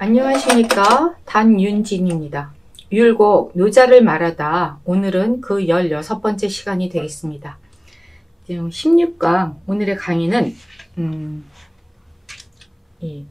안녕하십니까 단윤진입니다. 율곡 노자를 말하다 오늘은 그 16번째 시간이 되겠습니다. 지금 16강 오늘의 강의는 음, 이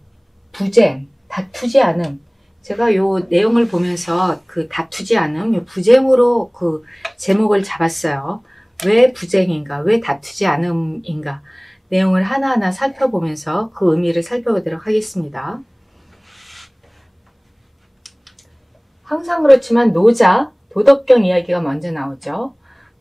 부쟁, 다투지 않음 제가 요 내용을 보면서 그 다투지 않음, 요 부쟁으로 그 제목을 잡았어요. 왜 부쟁인가, 왜 다투지 않음인가 내용을 하나하나 살펴보면서 그 의미를 살펴보도록 하겠습니다. 항상 그렇지만 노자, 도덕경 이야기가 먼저 나오죠.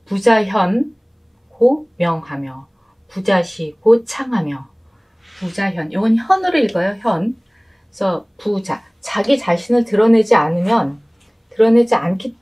부자현, 고 명하며, 부자시, 고 창하며, 부자현. 이건 현으로 읽어요, 현. 그래서 부자, 자기 자신을 드러내지 않으면, 드러내지 않기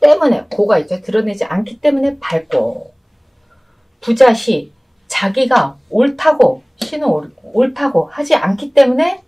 때문에, 고가 있죠. 드러내지 않기 때문에 밝고, 부자시, 자기가 옳다고, 시는 옳다고 하지 않기 때문에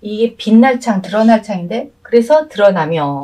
이게 빛날 창, 드러날 창인데 그래서 드러나며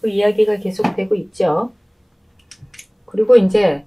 그 이야기가 계속되고 있죠. 그리고 이제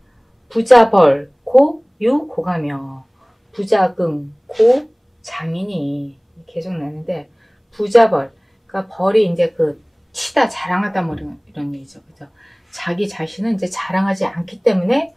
부자벌, 고, 유, 고가며 부자금, 고, 장인이 계속 나는데 부자벌, 그러니까 벌이 이제 그 치다, 자랑하다 뭐 이런, 이런 얘기죠. 그죠? 자기 자신은 이제 자랑하지 않기 때문에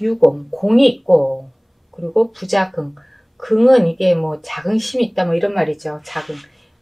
유공, 공이 있고 그리고 부자금, 긍은 이게 뭐 자긍심이 있다 뭐 이런 말이죠.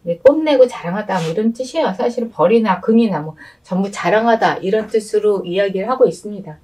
네, 뽐내고 자랑하다 뭐 이런 뜻이에요. 사실은 벌이나 긍이나 뭐 전부 자랑하다 이런 뜻으로 이야기를 하고 있습니다.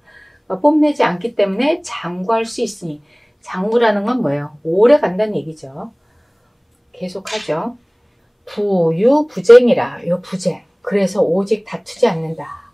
그러니까 뽐내지 않기 때문에 장구할 수 있으니 장구라는 건 뭐예요? 오래 간다는 얘기죠. 계속하죠. 부유 부쟁이라 요 부쟁. 그래서 오직 다투지 않는다.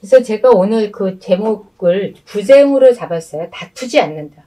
그래서 제가 오늘 그 제목을 부쟁으로 잡았어요. 다투지 않는다.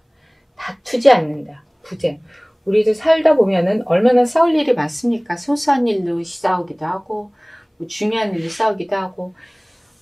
다투지 않는다. 부쟁. 우리도 살다 보면은 얼마나 싸울 일이 많습니까? 소소한 일로 싸우기도 하고, 뭐 중요한 일로 싸우기도 하고,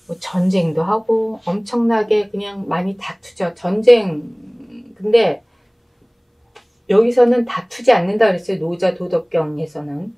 뭐 전쟁도 하고, 엄청나게 그냥 많이 다투죠. 전쟁. 근데 여기서는 다투지 않는다 그랬어요. 노자 도덕경에서는.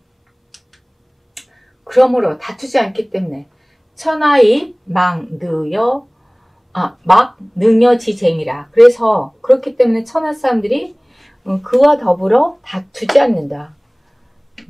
그러므로 다투지 않기 때문에 천하의 망, 느여, 아, 막, 능여, 지쟁이라. 그래서 그렇기 때문에 천하 사람들이 어, 그와 더불어 다투지 않는다.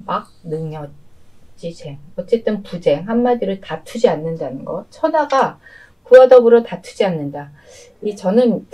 막 능력지쟁. 어쨌든 부쟁. 한마디로 다투지 않는다는 거. 천하가 그와 더불어 다투지 않는다. 이 저는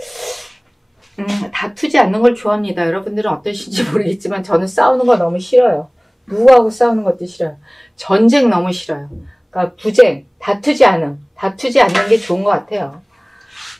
음, 다투지 않는 걸 좋아합니다. 여러분들은 어떠신지 모르겠지만 저는 싸우는 거 너무 싫어요. 누구하고 싸우는 것도 싫어요. 전쟁 너무 싫어요. 그러니까 부쟁, 다투지 않음, 다투지 않는 게 좋은 것 같아요.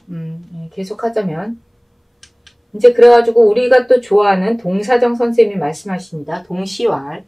음, 예, 계속 하자면 이제 그래가지고 우리가 또 좋아하는 동사정 선생님이 말씀하십니다. 동시왈,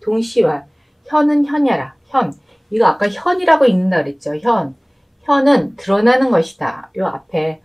동시왈. 현은 현야라. 현. 이거 아까 현이라고 읽는다 그랬죠. 현. 현은 드러나는 것이다. 요 앞에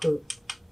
그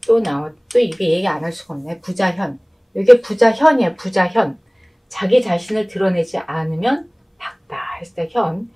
또 나와 또 이게 얘기 안 할 수가 없네. 부자현. 이게 부자현이에요. 부자현. 자기 자신을 드러내지 않으면 박다 했을 때 현.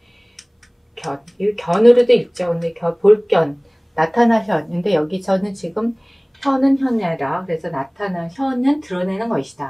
견. 이 견으로도 읽죠. 근데 견, 볼견. 나타나 현. 근데 여기서는 지금 현은 현야라. 그래서 나타난 현은 드러내는 것이다.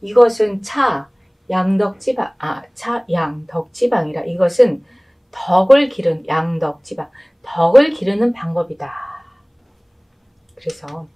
이것은 차, 양덕지방, 아, 차, 양덕지방이라. 이것은 덕을 기른 양덕지방. 덕을 기르는 방법이다. 그래서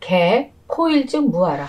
개, 포일즉 무하라.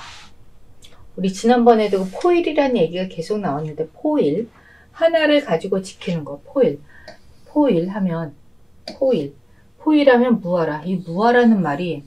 우리 지난번에도 그 포일이라는 얘기가 계속 나왔는데 포일 하나를 가지고 지키는 거 포일 포일 하면 포일 포일하면 무하라. 이 무하라는 말이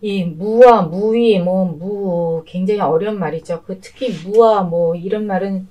이 무와 무위 뭐 무 굉장히 어려운 말이죠. 그 특히 무와 뭐 이런 말은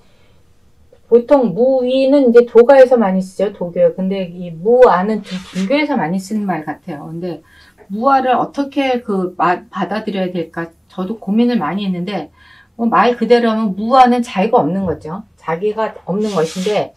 보통 무위는 이제 도가에서 많이 쓰죠. 도교. 근데 이 무아는 좀 불교에서 많이 쓰는 말 같아요. 근데 무아를 어떻게 그 받아들여야 될까 저도 고민을 많이 했는데 뭐 말 그대로 하면 무아는 자기가 없는 거죠. 자기가 없는 것인데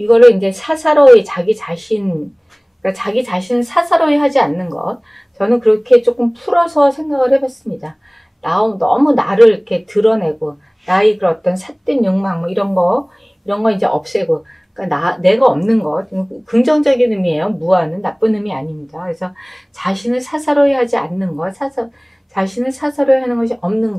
이거를 이제 사사로이 자기 자신, 그러니까 자기 자신을 사사로이 하지 않는 것. 저는 그렇게 조금 풀어서 생각을 해봤습니다. 나, 너무 나를 이렇게 드러내고, 나의 그 어떤 삿된 욕망, 뭐 이런 거, 이런 거 이제 없애고, 그러니까 나, 내가 없는 것. 긍정적인 의미예요. 무아는 나쁜 의미 아닙니다. 그래서 자신을 사사로이 하지 않는 것, 사사, 자신을 사사로이 하는 것이 없는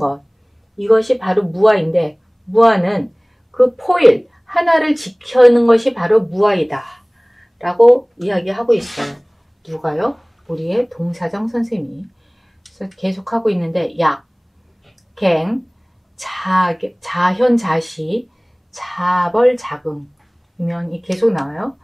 것. 이것이 바로 무아인데, 무아는 그 포일, 하나를 지켜는 것이 바로 무아이다. 라고 이야기하고 있어요. 누가요? 우리의 동사정 선생님이. 그래서 계속 하고 있는데 약, 갱, 자, 자현 자시, 자벌 자금이면 계속 나와요.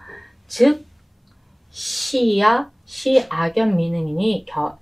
즉 시야 시 악연 미능이니 겨,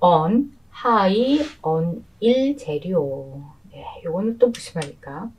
언 하이 언 일 재료. 네, 요거는 또 무슨 말일까?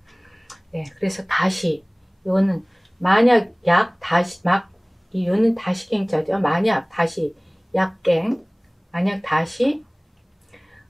네, 그래서 다시 이거는 만약 약 다시 막 이거는 다시 갱자죠. 만약 다시 약갱 만약 다시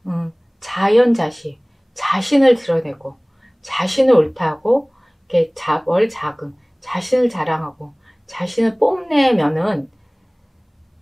음, 자연자시 자신을 드러내고 자신을 옳다고 이렇게 자월 자금 자신을 자랑하고 자신을 뽐내면은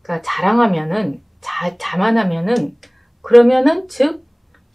그러니까 자랑하면은 자, 자만하면은 그러면은 즉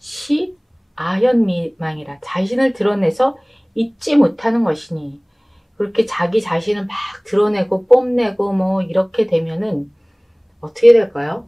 시 아현미망이라 자신을 드러내서 잊지 못하는 것이니 그렇게 자기 자신을 막 드러내고 뽐내고 뭐 이렇게 되면은 어떻게 될까요?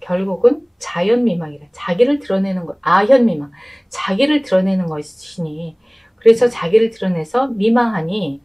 결국은 자연미망이라 자기를 드러내는 것 아현미망. 자기를 드러내는 것이니 그래서 자기를 드러내서 미망하니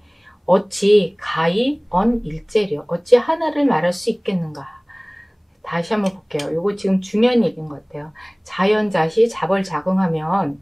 어찌 가히 언 일제려 어찌 하나를 말할 수 있겠는가? 다시 한번 볼게요. 이거 지금 중요한 얘기인 것 같아요. 자연자시 자벌 자긍하면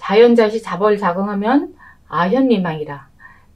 자연자시 자벌 자긍하면 아현미망이라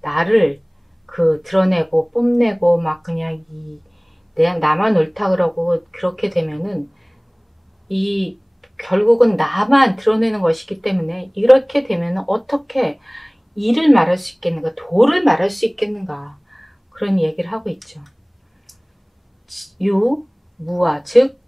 나를 그 드러내고 뽐내고 막 그냥 이 내, 나만 옳다 그러고 그렇게 되면은 이 결국은 나만 드러내는 것이기 때문에 이렇게 되면 어떻게 이를 말할 수 있겠는가 도를 말할 수 있겠는가 그런 얘기를 하고 있죠. 유, 무와 즉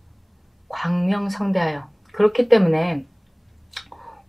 광명성대하여 그렇기 때문에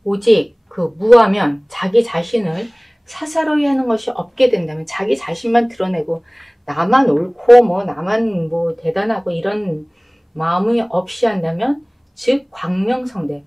오직 그 무하면 자기 자신을 사사로이 하는 것이 없게 된다면 자기 자신만 드러내고 나만 옳고 뭐 나만 뭐 대단하고 이런 마음이 없이 한다면 즉 광명성대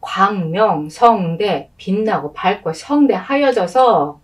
광명성대 빛나고 밝고 성대 하여져서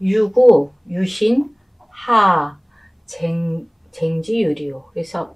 유구 유신 하 쟁, 쟁지유리요. 그래서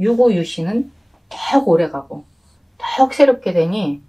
유구 유신은 더욱 오래가고 더욱 새롭게 되니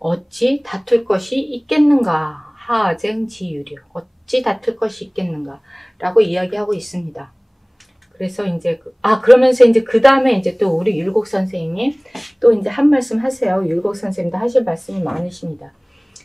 어찌 다툴 것이 있겠는가 하쟁지유리요 어찌 다툴 것이 있겠는가 라고 이야기하고 있습니다. 그래서 이제 그, 아 그러면서 이제 그 다음에 이제 또 우리 율곡 선생님 또 이제 한 말씀 하세요. 율곡 선생님도 하실 말씀이 많으십니다.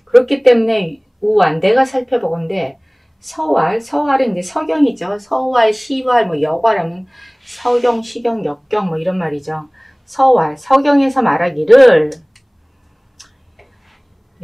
그렇기 때문에 우완 내가 살펴보건데 서왈 서왈은 이제 서경이죠. 서왈 시왈 뭐 여괄하면 서경 시경 역경 뭐 이런 말이죠. 서왈 서경에서 말하기를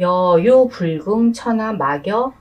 여유 불금 천하 막여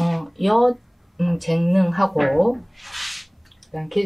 어, 여 음, 쟁능하고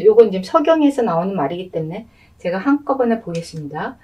요건 지금 서경에서 나오는 말이기 때문에 제가 한꺼번에 보겠습니다.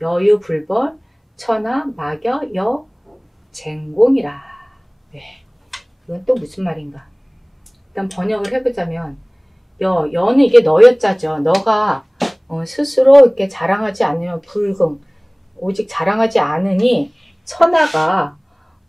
여유 불벌 천하 막여 여 쟁공이라. 네. 이건 또 무슨 말인가? 일단 번역을 해보자면 여 여는 이게 너였자죠. 너가 어, 스스로 이렇게 자랑하지 않으면 불금 오직 자랑하지 않으니 천하가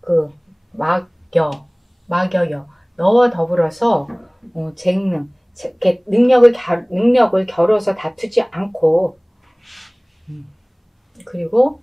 그 막여 막여여 너와 더불어서 어, 쟁능, 이렇게 능력을 겨, 능력을 겨뤄서 다투지 않고 음. 그리고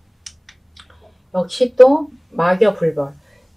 역시 또 마겨 불벌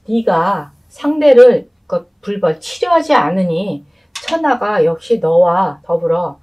네가 상대를 그 불벌 치료하지 않으니 천하가 역시 너와 더불어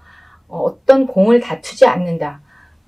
어, 떤 공을 다투지 않는다.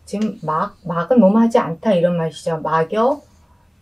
지금 막 막은 몸하지 않다 이런 말이죠. 마겨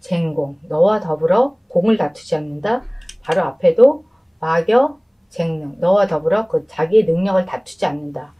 쟁공 너와 더불어 공을 다투지 않는다. 바로 앞에도 마격, 쟁능, 너와 더불어 그 자기의 능력을 다투지 않는다.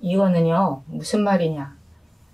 이거는요, 무슨 말이냐.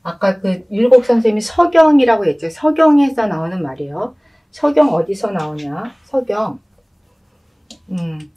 아까 그 율곡 선생님이 서경이라고 했죠. 서경에서 나오는 말이에요. 서경 어디서 나오냐? 서경. 음,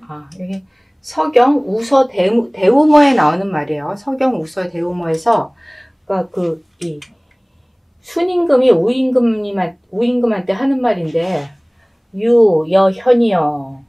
아, 여기 서경 우서 대우, 대우모에 나오는 말이에요. 서경 우서 대우모에서, 그니까 그, 이, 순임금이 우임금님한, 우임금한테 하는 말인데, 유, 여, 현이여.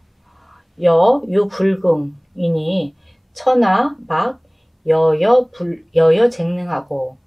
여, 유, 불금이니, 천하, 막, 여여, 불, 여여, 쟁능하고,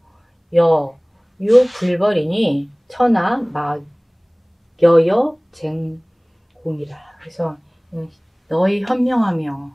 여, 유, 불벌이니, 천하, 막, 여여, 쟁공이라. 그래서, 너희 현명하며,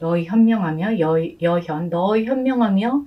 너희 현명하며, 여, 여현, 너희 현명하며,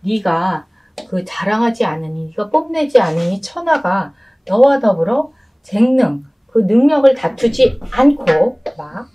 네가 그 자랑하지 않으니, 네가 뽐내지 않으니, 천하가 너와 더불어 쟁능, 그 능력을 다투지 않고 막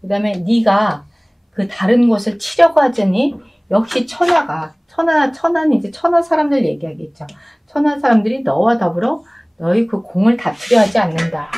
그다음에 네가 그 다른 것을 치려고 하자니 역시 천하가 천하 천하는 이제 천하 사람들 얘기하겠죠. 천하 사람들이 너와 더불어 너희 그 공을 다투려 하지 않는다.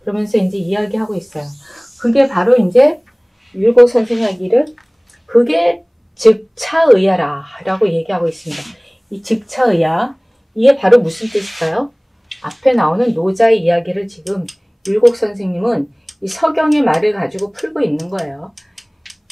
그러면서 이제 이야기하고 있어요. 그게 바로 이제 율곡 선생하기를 그게 즉 차의야라 라고 얘기하고 있습니다. 이 즉차의야 이게 바로 무슨 뜻일까요? 앞에 나오는 노자의 이야기를 지금 율곡 선생님은 이 서경의 말을 가지고 풀고 있는 거예요.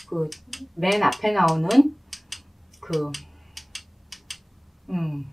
그 맨 앞에 나오는 그 음,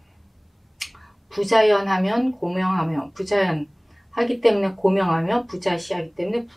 부자연하면 고명하며 부자연 하기 때문에 고명하며 부자시하기 때문에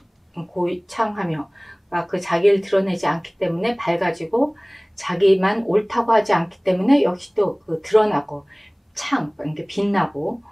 고창하며 아, 그 자기를 드러내지 않기 때문에 밝아지고 자기만 옳다고 하지 않기 때문에 역시 또 그 드러나고 창 이렇게 빛나고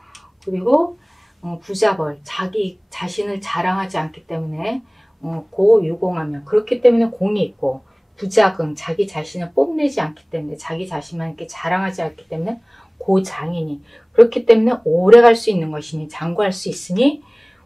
그리고 어, 부자벌 자기 자신을 자랑하지 않기 때문에 어, 고유공하며 그렇기 때문에 공이 있고 부자금 자기 자신을 뽐내지 않기 때문에 자기 자신만 이렇게 자랑하지 않기 때문에 고장이니 그렇기 때문에 오래 갈 수 있는 것이니 장구할 수 있으니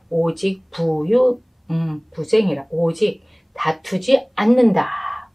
오직 부유 음, 부쟁이라 오직 다투지 않는다.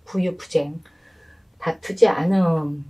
부유 부쟁 다투지 않음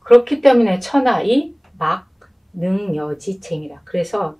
그렇기 때문에 천하이 막 능여지쟁이라 그래서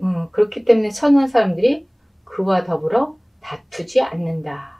음, 그렇기 때문에 천한 사람들이 그와 더불어 다투지 않는다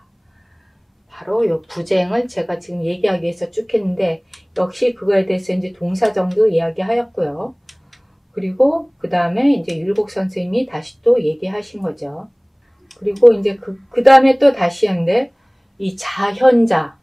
바로 요 부쟁을 제가 지금 얘기하기 위해서 쭉 했는데 역시 그거에 대해서 이제 동사정도 이야기하였고요. 그리고 그 다음에 이제 율곡 선생님이 다시 또 얘기하신 거죠. 그리고 이제 그, 그 다음에 또 다시 했는데 이 자현자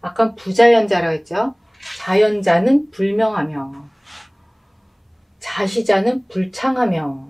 아까 부자연자라고 했죠. 자연자는 불명하며 자시자는 불창하며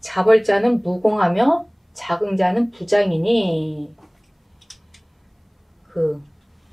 자벌자는 무공하며 자긍자는 부장이니 그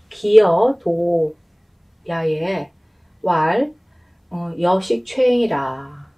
기여 도야의 왈 어, 여식 최행이라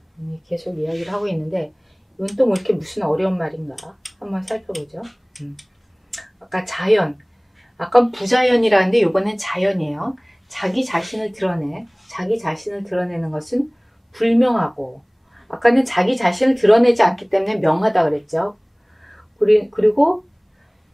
계속 이야기를 하고 있는데 이건 또 뭐 이렇게 무슨 어려운 말인가 한번 살펴보죠. 음. 아까 자연 아까 부자연이라는데 이번엔 자연이에요. 자기 자신을 드러내 자기 자신을 드러내는 것은 불명하고 아까는 자기 자신을 드러내지 않기 때문에 명하다 그랬죠. 그리고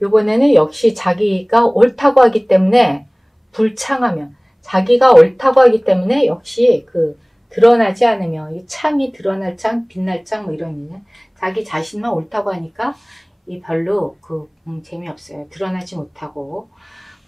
이번에는 역시 자기가 옳다고 하기 때문에 불창하며 자기가 옳다고 하기 때문에 역시 그 드러나지 않으며 이 창이 드러날 창, 빛날 창 뭐 이런 의미 자기 자신만 옳다고 하니까 이 별로 그 음, 재미없어요. 드러나지 못하고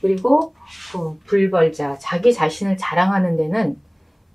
그리고 그 불벌자 자기 자신을 자랑하는 데는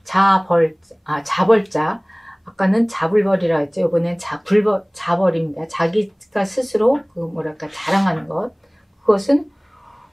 자벌 아 자벌자 아까는 자불벌이라 했죠. 이번엔 자 불벌, 자벌입니다. 자기가 스스로 그 뭐랄까 자랑하는 것. 그것은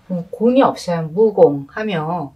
뭐 공이 없어요. 무공하며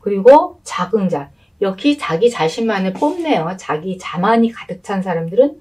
그리고 자긍자. 역시 자기 자신만을 뽐내요. 자기 자만이 가득 찬 사람들은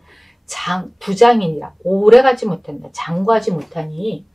장, 부장이니라. 오래 가지 못한다. 장구하지 못하니.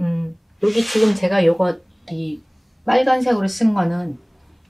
음, 여기 지금 제가 요거, 이 빨간색으로 쓴 거는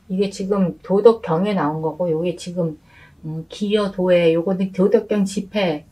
이게 지금 도덕경에 나온 거고, 요게 지금 음, 기여 도에 요거는 도덕경 집회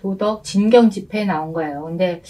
도덕 진경 집회에 나온 거예요. 근데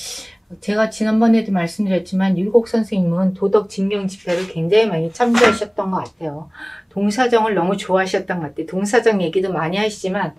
제가 지난번에도 말씀드렸지만 율곡 선생님은 도덕 진경 집회를 굉장히 많이 참조하셨던 것 같아요. 동사정을 너무 좋아하셨던 것 같아요. 동사정 얘기도 많이 하시지만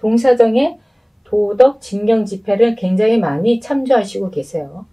동사정의 도덕 진경 집회를 굉장히 많이 참조하시고 계세요.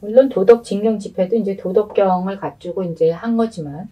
물론 도덕 진경 집회도 이제 도덕경을 갖추고 이제 한 거지만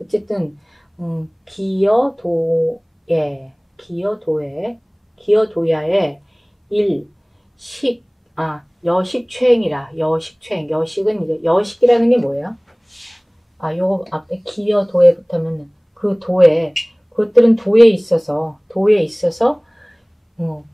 어쨌든 음, 기여 도 예, 기여도에, 기여도야의 일, 식, 아, 여식추행이라, 여식추행. 여식은 이제, 여식이라는 게 뭐예요? 아, 요 앞에 기여도에 붙으면 그 도에, 그것들은 도에 있어서, 도에 있어서, 어,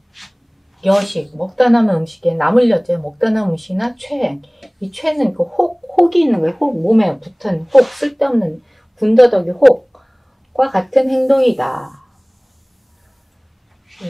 여식, 먹다 남은 음식에 남을렸죠. 먹다 남은 음식이나 최행. 이 최는 그 혹, 혹이 있는 거예요. 혹, 몸에 붙은 혹, 쓸데없는 군더더기 혹과 같은 행동이다.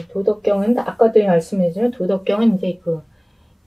도덕경은 아까도 말씀드렸지만 도덕경은 이제 그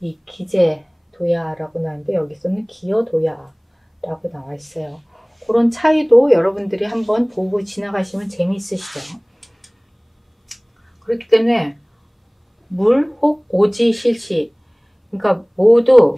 이 기재 도야라고 나왔는데 여기서는 기여 도야라고 나와 있어요. 그런 차이도 여러분들이 한번 보고 지나가시면 재미있으시죠. 그렇기 때문에 물, 혹, 오지, 실시 그러니까 모두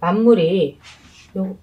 만물이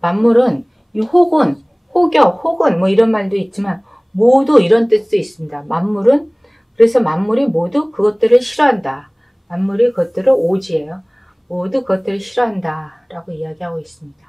만물은 이 혹은 혹여, 혹은 뭐 이런 말도 있지만 모두 이런 뜻도 있습니다. 만물은 그래서 만물이 모두 그것들을 싫어한다. 만물이 그것들을 오지예요. 모두 그것들을 싫어한다. 라고 이야기하고 있습니다.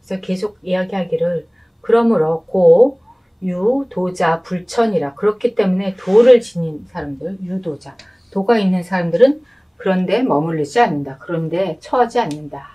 그래서 계속 이야기하기를 그러므로 고 유 도자 불천이라 그렇기 때문에 도를 지닌 사람들 유도자 도가 있는 사람들은 그런데 머물르지 않는다. 그런데 처하지 않는다.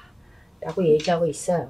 라고 얘기하고 있어요.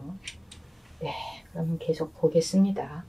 네, 그러면 계속 보겠습니다.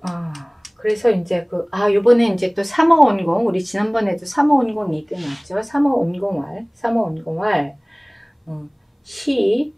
아, 그래서 이제 그, 아, 요번에 이제 또 3호 온공, 우리 지난번에도 3호 온공 얘기 나왔죠. 3호 온공활, 3호 온공활, 음, 시,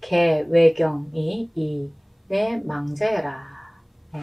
개, 외경이, 이, 내, 망자여라. 네.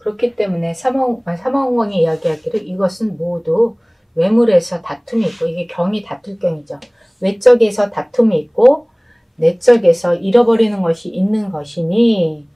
그렇기 때문에 3호, 3호 온공이 이야기하기를 이것은 모두 외물에서 다툼이 있고, 이게 경이 다툴 경이죠. 외적에서 다툼이 있고, 내적에서 잃어버리는 것이 있는 것이니,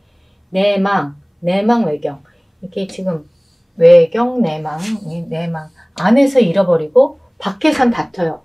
내망, 내망 외경. 이렇게 지금 외경, 내망, 내망. 안에서 잃어버리고 밖에선 다퉈요.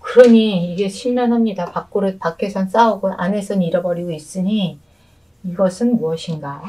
그러니 이게 심란합니다. 밖으로, 밖에선 싸우고 안에선 잃어버리고 있으니 이것은 무엇인가?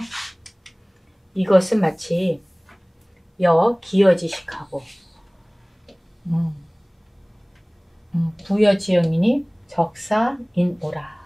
이것은 마치 여 기여지식하고 음, 음, 부여지영이니 적사인오라.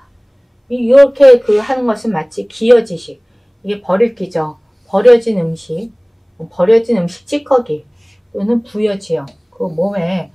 이렇게 그 하는 것은 마치 기여지식. 이게 버릴 기죠. 버려진 음식, 뭐 버려진 음식 찌꺼기 또는 부여지형 그 몸에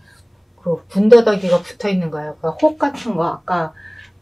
그 군더더기가 붙어 있는 거예요. 그혹 같은 거 아까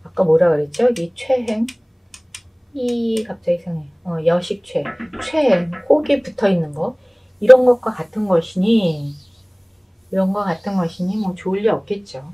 아까 뭐라 그랬죠? 이 최행 이 갑자기 이상해. 어, 여식최 최행 혹이 붙어 있는 거 이런 것과 같은 것이니 이런 거 같은 것이니 뭐 좋을 리 없겠죠.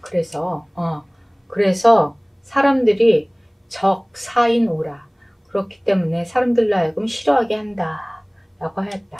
그래서 어 그래서 사람들이 적사인 오라. 그렇기 때문에 사람들로 하여금 싫어하게 한다. 라고 하였다.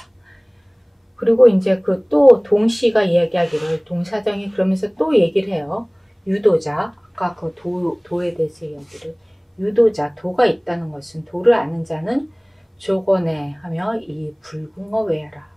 그리고 이제 그 또 동시가 이야기하기를 동사장이 그러면서 또 얘기를 해요. 유도자, 아까 그 도, 도에 대해서 이야기를. 유도자, 도가 있다는 것은 도를 아는 자는 조건에 하며 이거 외라.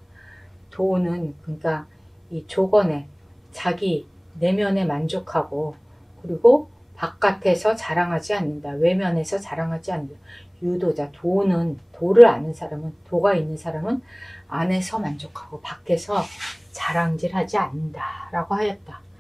도는 그러니까 이 조건에 자기 내면에 만족하고 그리고 바깥에서 자랑하지 않는다. 외면에서 자랑하지 않는다. 유도자, 도는, 도를 아는 사람은, 도가 있는 사람은 안에서 만족하고 밖에서 자랑질하지 않는다. 라고 하였다.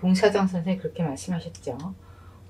동사장 선생이 그렇게 말씀하셨죠.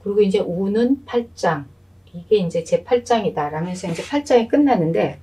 그리고 이제 우는 8장. 이게 이제 제 8장이다. 라면서 이제 8장이 끝나는데,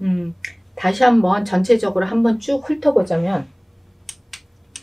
음, 다시 한번 전체적으로 한번 쭉 훑어보자면,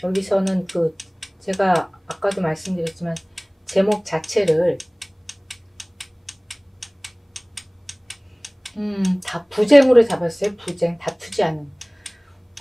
여기서는 그, 제가 아까도 말씀드렸지만, 제목 자체를 음, 다 부쟁으로 잡았어요. 부쟁. 다투지 않은.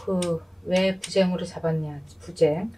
그, 왜 부쟁으로 잡았냐. 부쟁.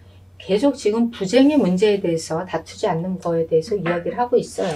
계속 지금 부쟁의 문제에 대해서 다투지 않는 거에 대해서 이야기를 하고 있어요.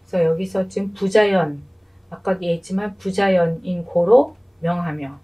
그래서 여기서 지금 부자연, 아까 얘기했지만 부자연인 고로 명하며,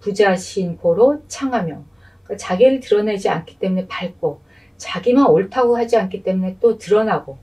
부자신 고로 창하며, 그러니까 자기를 드러내지 않기 때문에 밝고, 자기만 옳다고 하지 않기 때문에 또 드러나고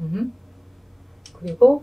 음. 그리고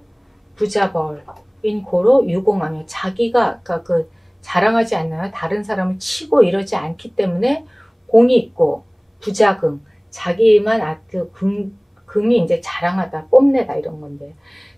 부자벌인 고로 유공하며 자기가 아까 그 자랑하지 않나요? 다른 사람을 치고 이러지 않기 때문에 공이 있고 부자금 자기만 아그 금, 금이 이제 자랑하다 뽐내다 이런 건데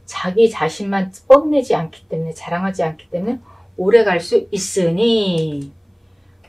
자기 자신만 뽐내지 않기 때문에 자랑하지 않기 때문에 오래 갈 수 있으니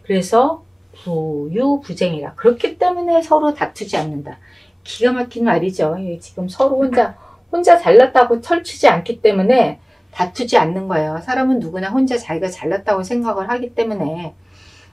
그래서 부유부쟁이라. 그렇기 때문에 서로 다투지 않는다. 기가 막힌 말이죠. 지금 서로 혼자, 혼자 잘났다고 철치지 않기 때문에 다투지 않는 거예요. 사람은 누구나 혼자 자기가 잘났다고 생각을 하기 때문에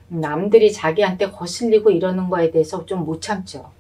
남들이 자기한테 거슬리고 이러는 거에 대해서 좀 못 참죠.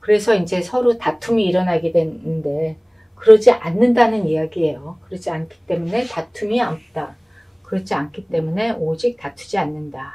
그래서 이제 서로 다툼이 일어나게 되는데 그러지 않는다는 이야기예요. 그렇지 않기 때문에 다툼이 없다. 그렇지 않기 때문에 오직 다투지 않는다.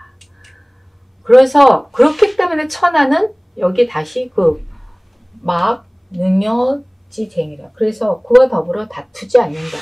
그래서 그렇기 때문에 천하는 여기 다시 그막 능력지쟁이라. 그래서 그와 더불어 다투지 않는다.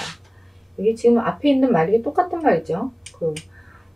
여기 지금 앞에 있는 말이 똑같은 말이죠. 그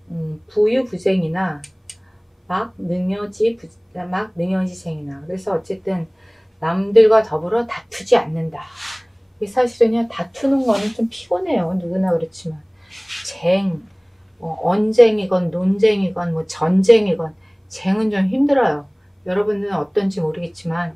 음, 부유부쟁이나 막 능여지 막 능여지쟁이나 그래서 어쨌든 남들과 더불어 다투지 않는다. 사실은요 다투는 거는 좀 피곤해요. 누구나 그렇지만 쟁 뭐 언쟁이건 논쟁이건 뭐 전쟁이건 쟁은 좀 힘들어요. 여러분들은 어떤지 모르겠지만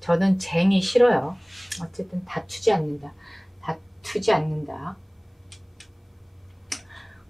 저는 쟁이 싫어요. 어쨌든 다투지 않는다. 다투지 않는다.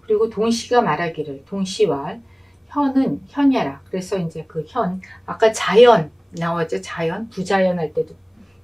그리고 동시가 말하기를 동시왈 현은 현야라. 그래서 이제 그 현, 아까 자연, 나오죠. 자연, 부자연 할 때도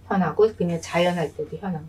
현하고 그냥 자연 할 때도 현하고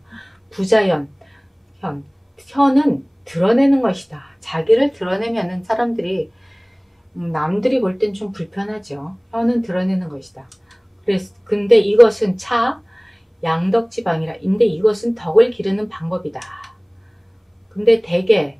부자연, 현. 현은 드러내는 것이다. 자기를 드러내면은 사람들이 음, 남들이 볼 땐 좀 불편하죠. 현은 드러내는 것이다. 그래서 근데 이것은 차 양덕지방이라. 근데 이것은 덕을 기르는 방법이다. 근데 대개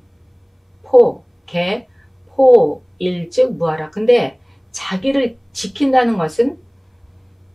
포, 개, 포, 일즉 무하라. 근데 자기를 지킨다는 것은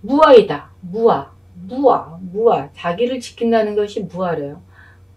무아이다. 무아, 무아, 무아. 자기를 지킨다는 것이 무아래요.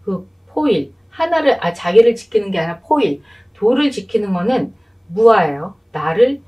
그 포일 하나를 아 자기를 지키는 게 아니라 포일 도를 지키는 거는 무아예요. 나를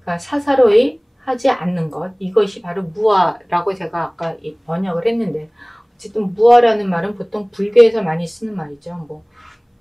그러니까 사사로이 하지 않는 것 이것이 바로 무아라고 제가 아까 번역을 했는데 어쨌든 무아라는 말은 보통 불교에서 많이 쓰는 말이죠. 뭐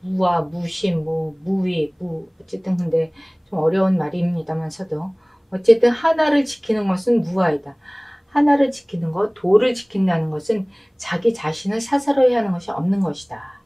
무아, 무심, 뭐 무위, 무 어쨌든 근데 좀 어려운 말입니다만서도 어쨌든 하나를 지키는 것은 무아이다. 하나를 지키는 것, 도를 지킨다는 것은 자기 자신을 사사로이 하는 것이 없는 것이다.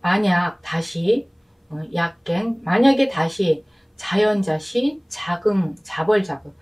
만약 다시 어, 약갱 만약에 다시 자연자시 자금 자벌자금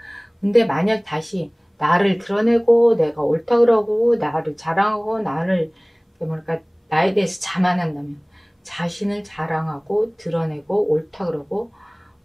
근데 만약 다시 나를 드러내고 내가 옳다 그러고 나를 자랑하고 나를 뭐랄까 나에 대해서 자만한다면 자신을 자랑하고 드러내고 옳다 그러고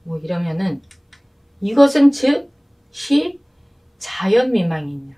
뭐 이러면은 이것은 즉 시 자연 미망이냐.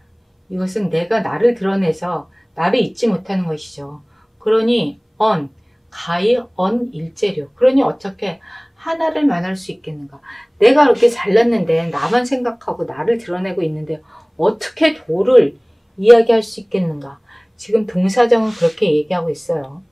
이것은 내가 나를 드러내서 나를 잊지 못하는 것이죠. 그러니 언 가히 언 일재료. 그러니 어떻게 하나를 만날 수 있겠는가? 내가 그렇게 잘났는데 나만 생각하고 나를 드러내고 있는데 어떻게 도를 이야기할 수 있겠는가 지금 동사정은 그렇게 얘기하고 있어요.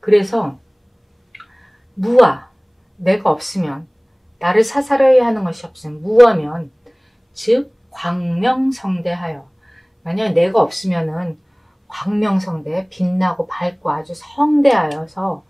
그래서 무아 내가 없으면 나를 사살해야 하는 것이 없으면 무하면 즉 광명성대하여 만약 내가 없으면은 광명성대 빛나고 밝고 아주 성대하여서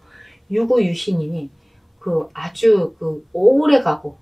유구유신이 그 아주 그 오래 가고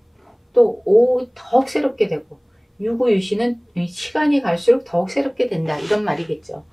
또 오, 더욱 새롭게 되고 유구유신은 시간이 갈수록 더욱 새롭게 된다 이런 말이겠죠.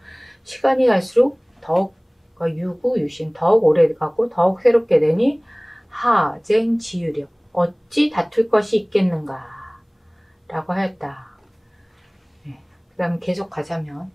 시간이 갈수록 더욱 그러니까 유구유신 더욱 오래 가고 더욱 새롭게 되니 하쟁지유력 어찌 다툴 것이 있겠는가 라고 하였다. 네. 그 다음 계속 가자면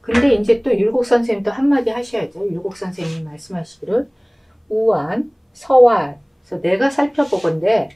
근데 이제 또 율곡 선생님도 한마디 하셔야죠. 율곡 선생님이 말씀하시기를 우한, 서활. 그래서 내가 살펴보건데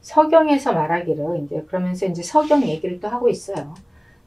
서경에서 말하기를 이제 그러면서 이제 서경 얘기를 또 하고 있어요.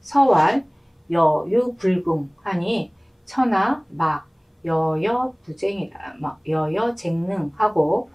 서활, 여유, 불궁 하니 천하, 막, 여여, 부쟁이라, 막 여여, 쟁능하고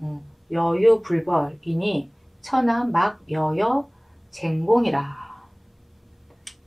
음, 여유, 불벌이니 천하, 막, 여여, 쟁공이라.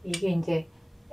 이게 이제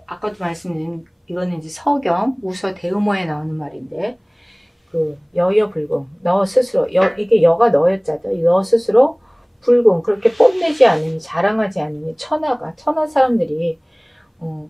아까도 말씀드린 이거는 이제 서경 우서 대음어에 나오는 말인데 그 여여 불공 너 스스로 여 이게 여가 너였자죠 너 스스로 불공 그렇게 뽐내지 않으니 자랑하지 않으니 천하가 천하 사람들이 어,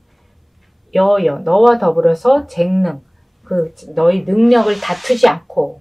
여여 너와 더불어서 쟁능 그 너의 능력을 다투지 않고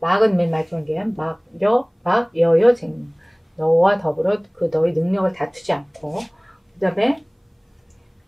막은 맨 마지막에 막여 막 여여 쟁능 너와 더불어 그 너의 능력을 다투지 않고 그 다음에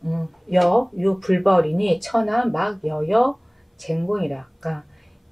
음, 여, 유 불벌이니 천하 막 여여 쟁공이라. 그러니까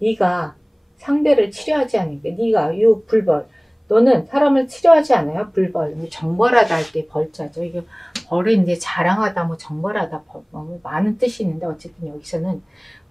네가 상대를 치료하지 않으니까 네가 유 불벌 너는 사람을 치료하지 않아요? 불벌. 뭐 정벌하다 할 때 벌자죠. 이게 벌은 이제 자랑하다 뭐 정벌하다 벌, 뭐 많은 뜻이 있는데 어쨌든 여기서는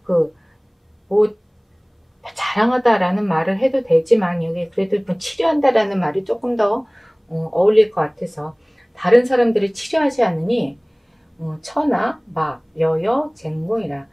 그 뭐 자랑하다라는 말을 해도 되지만 여기 그래도 뭐 치료한다라는 말이 조금 더 어, 어울릴 것 같아서 다른 사람들을 치료하지 않으니 어, 천하, 막, 여여, 쟁공이라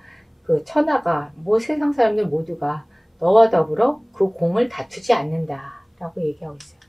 그 천하가 뭐 세상 사람들 모두가 너와 더불어 그 공을 다투지 않는다 라고 얘기하고 있어요.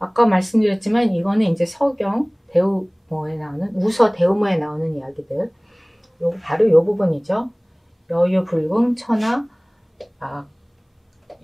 아까 말씀드렸지만 이거는 이제 서경 대우모에 나오는 우서 대우모에 나오는 이야기들 요 바로 요 부분이죠. 여유 불궁 천하 막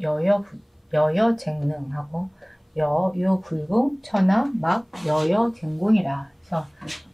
여여 여여 쟁능하고 여유 불궁 천하 막 여여 쟁공이라 그래서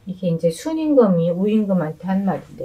이게 이제 순임금이 우임금한테 한 말인데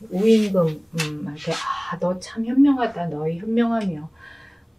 그 우임금한테 아 너 참 현명하다. 너의 현명하며.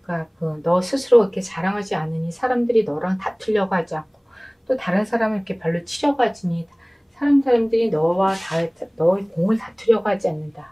그러니까 그 너 스스로 이렇게 자랑하지 않으니 사람들이 너랑 다투려고 하지 않고 또 다른 사람을 이렇게 별로 치려고 하지니 사람 사람들이 너와 다, 너의 공을 다투려고 하지 않는다.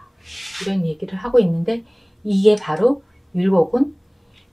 이런 얘기를 하고 있는데 이게 바로 율곡은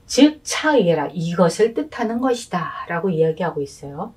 즉 차의라. 이것을 뜻하는 것이다. 라고 이야기하고 있어요.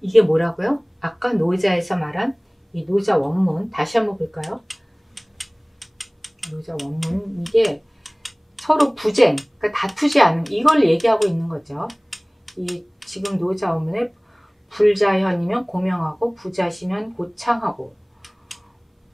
이게 뭐라고요? 아까 노자에서 말한 이 노자 원문 다시 한번 볼까요? 노자 원문 이게 서로 부쟁, 그러니까 다투지 않은 이걸 얘기하고 있는 거죠. 이 지금 노자 원문에 불자현이면 고명하고 부자시면 고창하고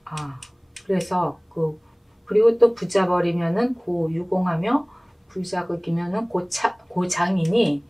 아 그래서 그 그리고 또 부자버리면은 고유공하며 불자극이면은 고차 고장이니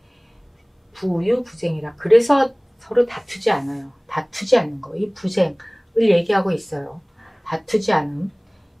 부유부쟁이라 그래서 서로 다투지 않아요. 다투지 않는 거. 이 부쟁을 얘기하고 있어요. 다투지 않음.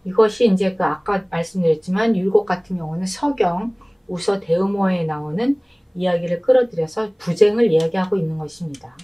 이것이 이제 그 아까 말씀드렸지만 율곡 같은 경우는 서경 우서 대음어에 나오는 이야기를 끌어들여서 부쟁을 이야기하고 있는 것입니다.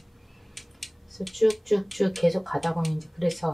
그래서 쭉쭉쭉 계속 가다 보면 이제 그래서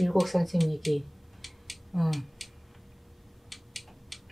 율곡 선생님 얘기 음.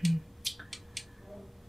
음.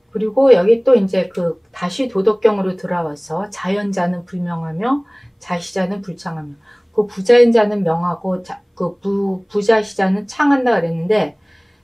그리고 여기 또 이제 그 다시 도덕경으로 돌아와서 자연자는 불명하며 자시자는 불창하며 그 부자인 자는 명하고 자, 그 부, 부자시 자는 창한다 그랬는데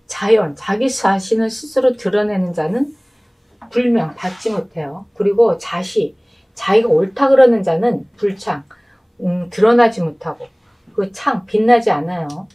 자연 자기 자신을 스스로 드러내는 자는 불명 받지 못해요. 그리고 자시 자기가 옳다 그러는 자는 불창 음, 드러나지 못하고 그 창 빛나지 않아요.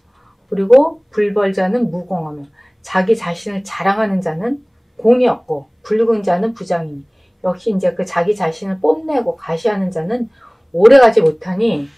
그리고 불벌자는 무공하며 자기 자신을 자랑하는 자는 공이 없고 붉은 자는 부장이니 역시 이제 그 자기 자신을 뽐내고 가시하는 자는 오래 가지 못하니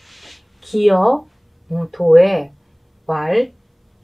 기어 음, 도에 왈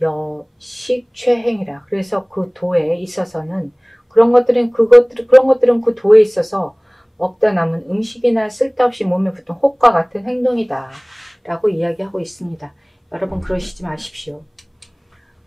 여 식 최행이라 그래서 그 도에 있어서는 그런 것들은 그것들 그런 것들은 그 도에 있어서 먹다 남은 음식이나 쓸데없이 몸에 붙은 혹과 같은 행동이다 라고 이야기하고 있습니다. 여러분 그러시지 마십시오.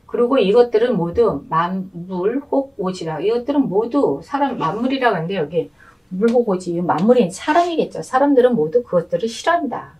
그리고 이것들은 모두 만물, 혹, 오지라. 이것들은 모두 사람, 만물이라고 하는데 여기 물, 혹, 오지. 만물인 사람이겠죠. 사람들은 모두 그것들을 싫어한다.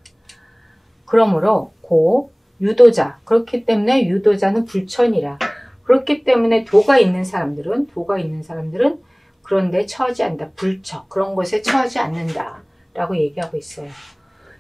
그러므로 고, 유도자. 그렇기 때문에 유도자는 불천이라. 그렇기 때문에 도가 있는 사람들은, 도가 있는 사람들은 그런데 처하지 않는다. 불처. 그런 것에 처하지 않는다. 라고 얘기하고 있어요.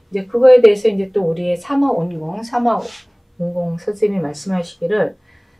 이제 그거에 대해서 이제 또 우리의 삼어 온공, 삼어 온공 선생님이 말씀하시기를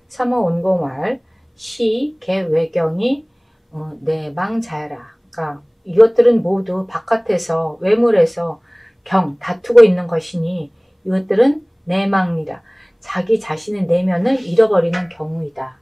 삼어 온공말 시, 개, 외경이 어, 내망자라. 그러니까 이것들은 모두 바깥에서 외물에서 경 다투고 있는 것이니 이것들은 내망이라. 자기 자신의 내면을 잃어버리는 경우이다.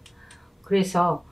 그래서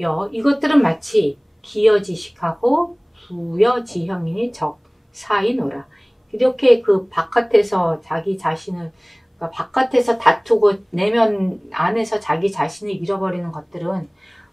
여 이것들은 마치 기여지식하고 부여지형이니 적 사이노라. 이렇게 그 바깥에서 자기 자신을 그러니까 바깥에서 다투고 내면 안에서 자기 자신을 잃어버리는 것들은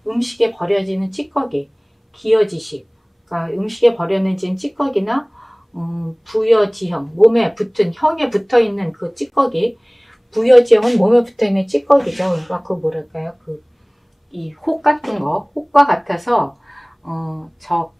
음식에 버려지는 찌꺼기, 기여지식, 그러니까 음식에 버려진 찌꺼기나 음, 부여지형, 몸에 붙은 형에 붙어 있는 그 찌꺼기, 부여지형은 몸에 붙어 있는 찌꺼기죠. 그러니까 그 뭐랄까요, 그 이 혹 같은 거, 혹과 같아서 어, 적,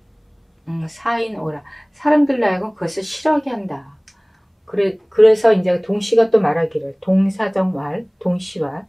음, 사인 오라 사람들 하여금 그것을 싫어하게 한다. 그래, 그래서 이제 동시가 또 말하기를 동사정말, 동시말.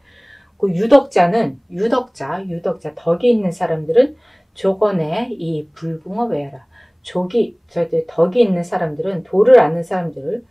그 유덕자는 유덕자, 유덕자, 덕이 있는 사람들은 조건에 이 불궁어 외라. 족이, 저 덕이 있는 사람들은 도를 아는 사람들,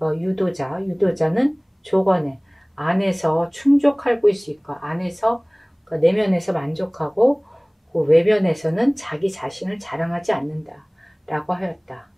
어, 유도자, 유도자는 조건에 안에서 충족하고 있을 수 있고 안에서 그러니까 내면에서 만족하고 그 외면에서는 자기 자신을 자랑하지 않는다. 라고 하였다.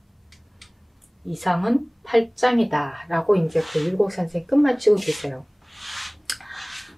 이상은 8장이다. 라고 이제 그 율곡 선생 끝마치고 계세요.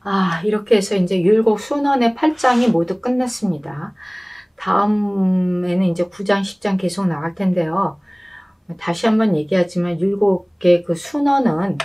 아, 이렇게 해서 이제 율곡 순원의 8장이 모두 끝났습니다. 다음에는 이제 9장, 10장 계속 나갈 텐데요. 다시 한번 얘기하지만 율곡의 그 순원은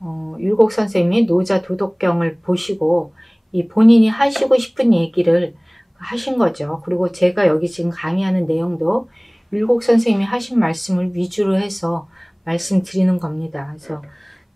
어, 율곡 선생님이 노자 도덕경을 보시고 이 본인이 하시고 싶은 얘기를 하신 거죠. 그리고 제가 여기 지금 강의하는 내용도 율곡 선생님이 하신 말씀을 위주로 해서 말씀드리는 겁니다. 그래서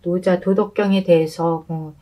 노자 도덕경에 대해서 뭐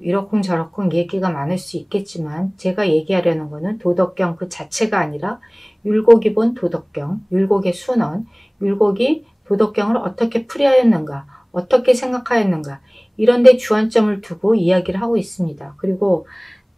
이러쿵 저러쿵 얘기가 많을 수 있겠지만 제가 얘기하려는 거는 도덕경 그 자체가 아니라 율곡이 본 도덕경, 율곡의 순원, 율곡이 도덕경을 어떻게 풀이하였는가, 어떻게 생각하였는가 이런 데 주안점을 두고 이야기를 하고 있습니다. 그리고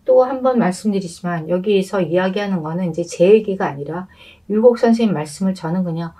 또 한 번 말씀드리지만 여기에서 이야기하는 거는 이제 제 얘기가 아니라 율곡 선생님 말씀을 저는 그냥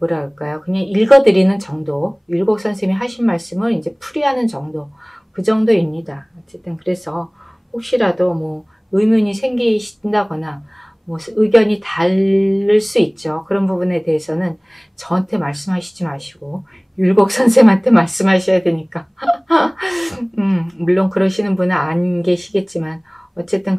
뭐라 할까요? 그냥 읽어드리는 정도, 율곡 선생님이 하신 말씀을 이제 풀이하는 정도, 그 정도입니다. 어쨌든 그래서 혹시라도 뭐 의문이 생기신다거나 뭐 의견이 다를 수 있죠. 그런 부분에 대해서는 저한테 말씀하시지 마시고 율곡 선생한테 말씀하셔야 되니까. 음, 물론 그러시는 분은 안 계시겠지만 어쨌든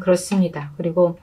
그렇습니다. 그리고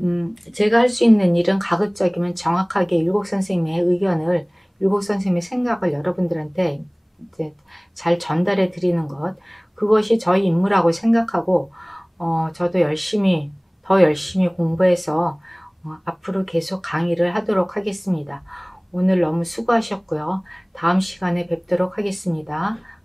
음, 제가 할 수 있는 일은 가급적이면 정확하게 율곡 선생님의 의견을 율곡 선생님의 생각을 여러분들한테 이제 잘 전달해 드리는 것 그것이 저희 임무라고 생각하고 어, 저도 열심히 더 열심히 공부해서 어, 앞으로 계속 강의를 하도록 하겠습니다. 오늘 너무 수고하셨고요. 다음 시간에 뵙도록 하겠습니다.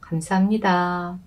감사합니다.